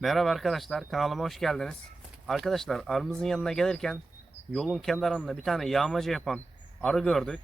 Merhaba arkadaşlar, kanalıma hoş geldiniz. Arkadaşlar, arımızın yanına gelirken yolun kenarında bir tane yağmacı yapan arı gördük.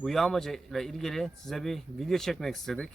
Bu yağmacı ile ilgili size bir video çekmek istedik.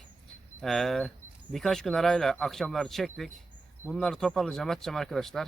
Ee, birkaç gün arayla akşamları çektik. Bunları toparlayacağım, atacağım arkadaşlar.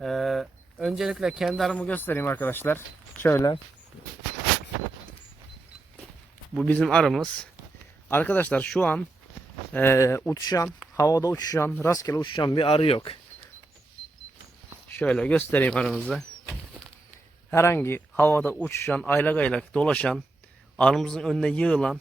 Ee, öncelikle kendi arımı göstereyim arkadaşlar. Şöyle. Bu bizim arımız. Arkadaşlar şu an ee, uçuşan, havada uçuşan, rastgele uçuşan bir arı yok. Şöyle göstereyim aramızda. Herhangi havada uçuşan, aylak aylak dolaşan, arımızın önüne yığılan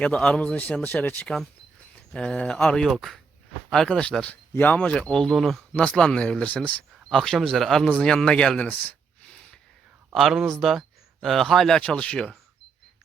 ya da arımızın içinden dışarıya çıkan ee, arı yok. Arkadaşlar yağmaca olduğunu nasıl anlayabilirsiniz? Akşam üzere arınızın yanına geldiniz. Arınız da ee, hala çalışıyor.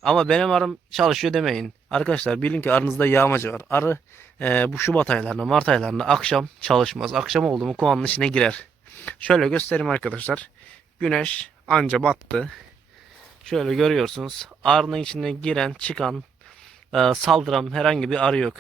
Ama benim arım çalışıyor demeyin. Arkadaşlar bilin ki aranızda yağmacı var. Arı e, bu Şubat aylarında, Mart aylarında akşam çalışmaz. Akşam oldu mu kovanın içine girer. Şöyle göstereyim arkadaşlar. Güneş anca battı. Şöyle görüyorsunuz. Arının içine giren, çıkan, e, saldıran herhangi bir arı yok.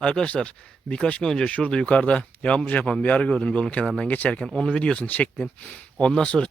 Arkadaşlar birkaç gün önce şurada yukarıda yağmacı yapan bir arı gördüm yolun kenarından geçerken. Onun videosunu çektim. Ondan sonra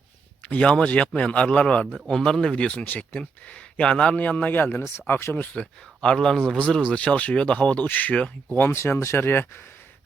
yağmacı yapmayan arılar vardı. Onların da videosunu çektim. Yani arının yanına geldiniz. Akşamüstü arılarınız vızır vızır çalışıyor da havada uçuşuyor. Kovanın içinden dışarıya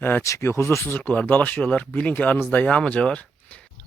e, çıkıyor. Huzursuzluk var. Dalaşıyorlar. Bilin ki aranızda yağmaca var.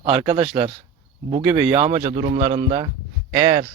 Arkadaşlar bu gibi yağmaca durumlarında eğer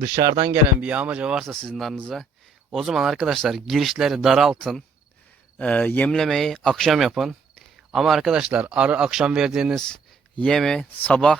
dışarıdan gelen bir yağmaca varsa sizin aranıza o zaman arkadaşlar girişleri daraltın. E, yemlemeyi akşam yapın. Ama arkadaşlar arı akşam verdiğiniz yemi sabah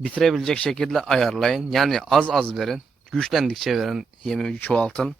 bitirebilecek şekilde ayarlayın. Yani az az verin. Güçlendikçe verin yemi çoğaltın.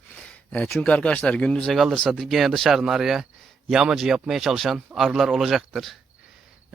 E, çünkü arkadaşlar gündüze kalırsa gene dışarıdan araya yağmacı yapmaya çalışan arılar olacaktır.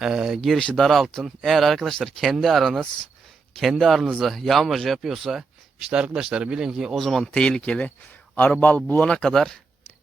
E, girişi daraltın. Eğer arkadaşlar kendi aranız kendi aranızda yağmacı yapıyorsa işte arkadaşlar bilin ki o zaman tehlikeli. Arı bal bulana kadar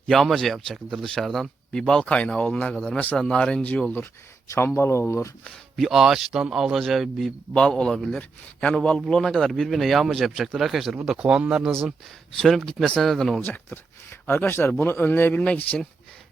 yağmaca yapacaktır dışarıdan. Bir bal kaynağı olana kadar. Mesela narenci olur, çam balı olur. Bir ağaçtan alacağı bir bal olabilir. Yani bal bulana kadar birbirine yağmaca yapacaktır arkadaşlar. Bu da kovanlarınızın sönüp gitmesine neden olacaktır. Arkadaşlar bunu önleyebilmek için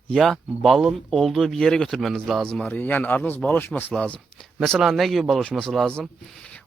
ya balın olduğu bir yere götürmeniz lazım arıyı. Yani arınız bal uçması lazım. Mesela ne gibi bal uçması lazım?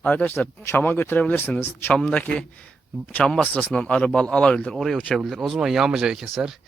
Arkadaşlar çama götürebilirsiniz. Çamdaki çam bastırasından arı bal alabilir. Oraya uçabilir. O zaman yağmacayı keser.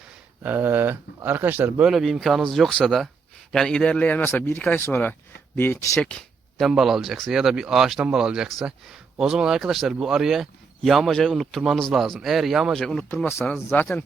Ee, arkadaşlar böyle bir imkanınız yoksa da yani ilerleyen mesela birkaç sonra bir çiçekten bal alacaksa ya da bir ağaçtan bal alacaksa o zaman arkadaşlar bu arıya yağmacayı unutturmanız lazım. Eğer yağmacayı unutturmazsanız zaten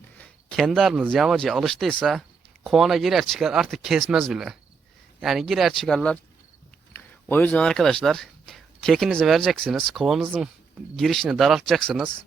kendi arınız yağmacaya alıştıysa kovana girer çıkar artık kesmez bile. Yani girer çıkarlar. O yüzden arkadaşlar kekinizi vereceksiniz. Kovanızın girişini daraltacaksınız.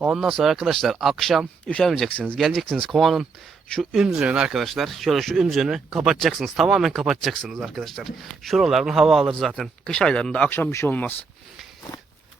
Ondan sonra arkadaşlar akşam üşenmeyeceksiniz. Geleceksiniz kovanın şu ümzünü arkadaşlar. Şöyle şu ümzünü kapatacaksınız. Tamamen kapatacaksınız arkadaşlar. Şuralardan hava alır zaten. Kış aylarında akşam bir şey olmaz.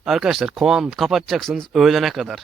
Arkadaşlar kovan kapatacaksınız öğlene kadar.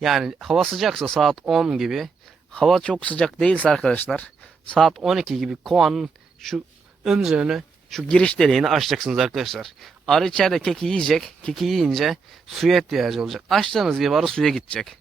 Yani hava sıcaksa saat 10 gibi. Hava çok sıcak değilse arkadaşlar saat 12 gibi kovanın şu ümzünü şu giriş deliğini açacaksınız arkadaşlar. Arı içeride keki yiyecek. Keki yiyince suya ihtiyacı olacak. Açtığınız gibi arı suya gidecek.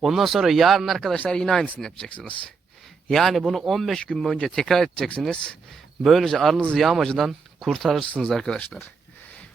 Ondan sonra yarın arkadaşlar yine aynısını yapacaksınız. Yani bunu 15 gün boyunca tekrar edeceksiniz. Böylece arınızı yağmacıdan kurtarırsınız arkadaşlar.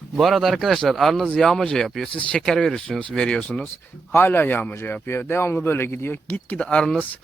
Bu arada arkadaşlar arınız yağmaca yapıyor. Siz şeker veriyorsunuz, veriyorsunuz. Hala yağmaca yapıyor. Devamlı böyle gidiyor. Gitgide arınız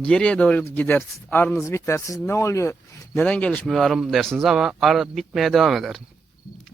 geriye doğru gider. Arınız biter. Siz ne oluyor? Neden gelişmiyor arım dersiniz ama arı bitmeye devam eder.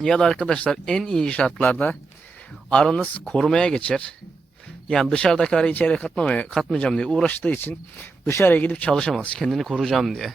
Ya da arkadaşlar en iyi şartlarda arınız korumaya geçer. Yani dışarıdaki arıyı içeriye katmamaya, katmayacağım diye uğraştığı için dışarıya gidip çalışamaz. Kendini koruyacağım diye.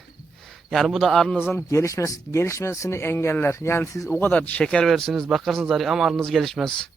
Yani bu da arınızın gelişmesi, gelişmesini engeller. Yani siz o kadar şeker verirsiniz bakarsınız arıya ama arınız gelişmez.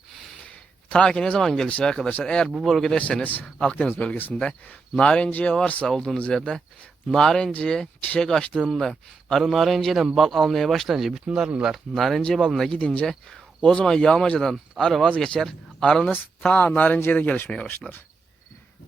Ta ki ne zaman gelişir arkadaşlar? Eğer bu bölgedeyseniz Akdeniz bölgesinde narenciye varsa olduğunuz yerde narenciye çiçek açtığında arı narenciyeden bal almaya başlayınca bütün arılar narenciye balına gidince o zaman yağmacadan arı vazgeçer. Arınız ta narenciyede gelişmeye başlar.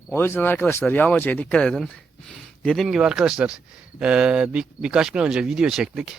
O yüzden arkadaşlar yağmacaya dikkat edin. Dediğim gibi arkadaşlar bir, birkaç gün önce video çektik.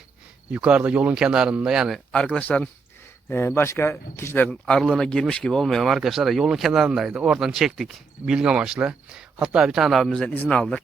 Yukarıda yolun kenarında yani arkadaşların başka kişilerin arılığına girmiş gibi olmayalım arkadaşlar da yolun kenarındaydı. Oradan çektik bilgi amaçlı. Hatta bir tane abimizden izin aldık.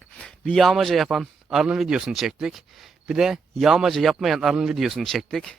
Bir yağmaca yapan arının videosunu çektik. Bir de yağmacı yapmayan arının videosunu çektik.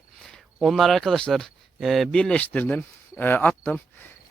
Onları arkadaşlar e, birleştirdim. e, attım.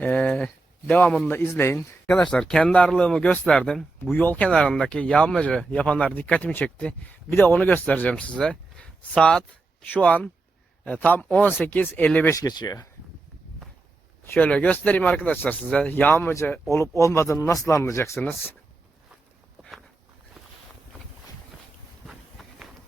E, devamını da izleyin. Arkadaşlar kendi arılığımı gösterdim. Bu yol kenarındaki yağmacı yapanlar dikkatimi çekti. Bir de onu göstereceğim size. Saat şu an tam 18.55 geçiyor. Şöyle göstereyim arkadaşlar size. Yağmacı olup olmadığını nasıl anlayacaksınız?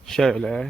Şöyle.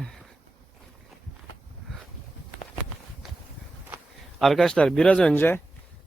Arkadaşlar biraz önce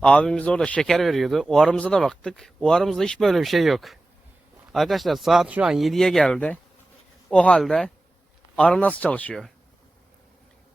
abimiz orada şeker veriyordu. O aramıza da baktık. O aramızda hiç böyle bir şey yok. Arkadaşlar saat şu an 7'ye geldi. O halde arı nasıl çalışıyor?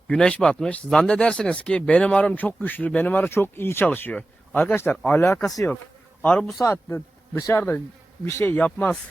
Güneş batmış. Zannedersiniz ki benim arım çok güçlü, benim arı çok iyi çalışıyor. Arkadaşlar alakası yok. Arı bu saatte dışarıda bir şey yapmaz.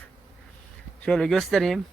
Şöyle göstereyim.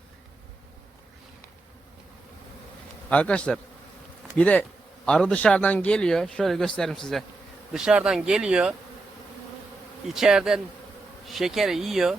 Arkadaşlar bir de arı dışarıdan geliyor. Şöyle göstereyim size. Dışarıdan geliyor. İçeriden şekeri yiyor.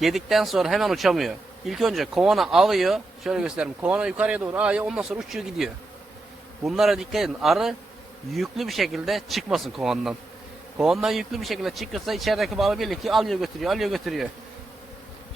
Yedikten sonra hemen uçamıyor. İlk önce kovana alıyor. Şöyle göstereyim. Kovana yukarıya doğru alıyor. Ondan sonra uçuyor gidiyor. Bunlara dikkat edin. Arı yüklü bir şekilde çıkmasın kovandan. Kovandan yüklü bir şekilde çıkırsa içerideki balı birlikte alıyor götürüyor. Alıyor götürüyor.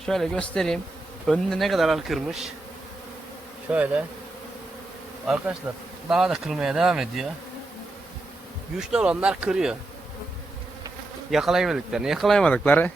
Şöyle göstereyim. Önünde ne kadar arı kırmış. Şöyle. Arkadaşlar daha da kırmaya devam ediyor. Güçlü olanlar kırıyor. Yakalayamadıklarını, yakalayamadıkları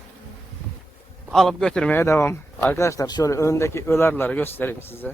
alıp götürmeye devam. Arkadaşlar şöyle öndeki ölarları göstereyim size.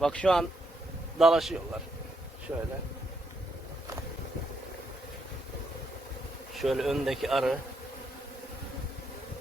Bak şu an dalaşıyorlar. Şöyle. Şöyle öndeki arı.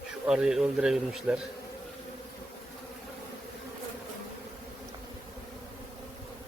Şu arıyı öldürebilmişler.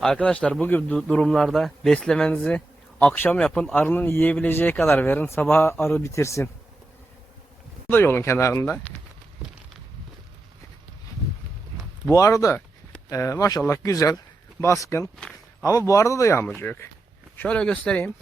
Arkadaşlar bu gibi du- durumlarda beslemenizi akşam yapın. Arının yiyebileceği kadar verin. Sabah arı bitirsin. Bu da yolun kenarında. Bu arada e, maşallah güzel, baskın. Ama bu arada da yağmacı yok. Şöyle göstereyim.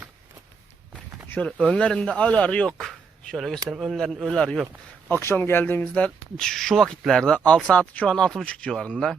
Şöyle önlerinde ölü arı yok. Şöyle göstereyim. Önlerinde ölü arı yok. Akşam geldiğimizde şu vakitlerde al saat şu an 6.30 civarında.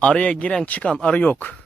Araya giren çıkan arı yok.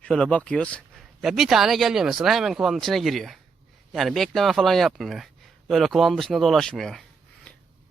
Şöyle bakıyoruz. Ya bir tane geliyor mesela hemen kovanın içine giriyor. Yani bekleme falan yapmıyor. Böyle kovanın dışında dolaşmıyor.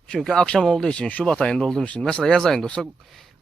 Çünkü akşam olduğu için Şubat ayında olduğumuz için mesela yaz ayında olsa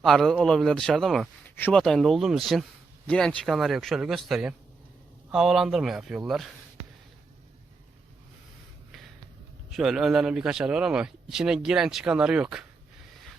arı olabilir dışarıda ama Şubat ayında olduğumuz için giren çıkanlar yok. Şöyle göstereyim. Havalandırma yapıyorlar. Şöyle önlerine birkaç arı var ama içine giren çıkan arı yok.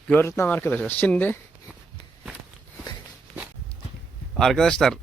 Gördük arkadaşlar? Şimdi Arkadaşlar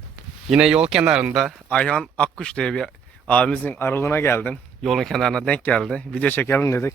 yine yol kenarında Ayhan Akkuş diye bir abimizin aralığına geldim. Yolun kenarına denk geldi. Video çekelim dedik.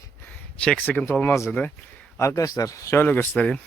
Çek sıkıntı olmaz dedi. Arkadaşlar şöyle göstereyim.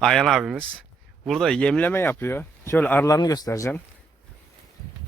Ayhan abimiz burada yemleme yapıyor. Şöyle arılarını göstereceğim.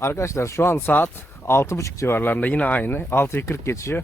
Arkadaşlar şu an saat 6.30 civarlarında yine aynı. 6'yı 40 geçiyor.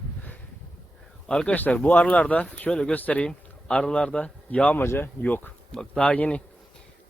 Arkadaşlar bu arılarda şöyle göstereyim. Arılarda yağmaca yok. Bak daha yeni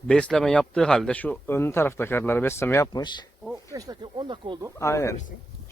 besleme yaptığı halde şu ön taraftaki arılara besleme yapmış. O 5 dakika 10 dakika oldu. Aynen.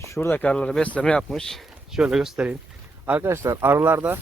Şuradaki arılara besleme yapmış. Şöyle göstereyim. Arkadaşlar arılarda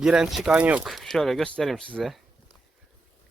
giren çıkan yok. Şöyle göstereyim size.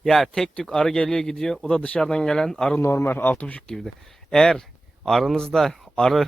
Yani tek tük arı geliyor gidiyor. O da dışarıdan gelen arı normal 6.5 gibi de. Eğer aranızda arı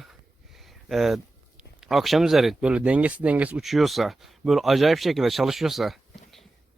e, akşam üzeri böyle dengesi dengesi uçuyorsa, böyle acayip şekilde çalışıyorsa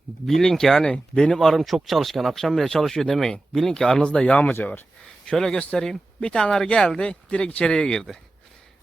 bilin ki hani benim arım çok çalışkan akşam bile çalışıyor demeyin. Bilin ki aranızda yağmaca var. Şöyle göstereyim. Bir tane arı geldi direkt içeriye girdi.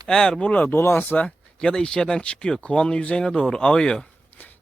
Eğer buralar dolansa ya da içeriden çıkıyor kovanın yüzeyine doğru ağıyor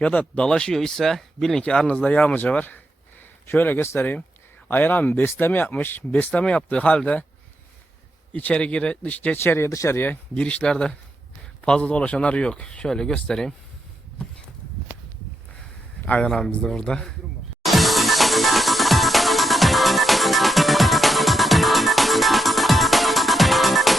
ya da dalaşıyor ise bilin ki aranızda yağmaca var. Şöyle göstereyim. Ayhan abi besleme yapmış. Besleme yaptığı halde içeri gire, dış, içeriye dışarıya girişlerde fazla dolaşan arı yok. Şöyle göstereyim. Ayhan abimiz de orada.